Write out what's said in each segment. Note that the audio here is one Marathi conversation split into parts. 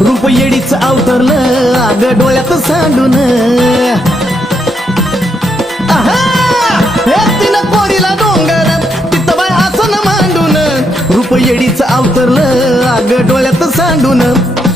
रूप येडीच अवतरलं आग डोळ्यात सांडून. तिनं पोरीला डोंगर तिथं बाय आसन मांडून. रूप येडीच अवतरलं आग डोळ्यात सांडून.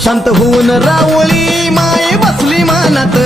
शांत होऊन रावळी माय बसली मानात.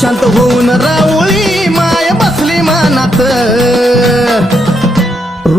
शांत होऊन रावळी माय बसली मानात.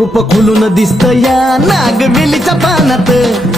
रूप खुलून दिसत या नागवेलीच्या पानात.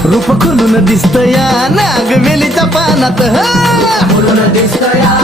रूप खुलून दिसत या नागवेलीच्या पानात खुलून दिसत या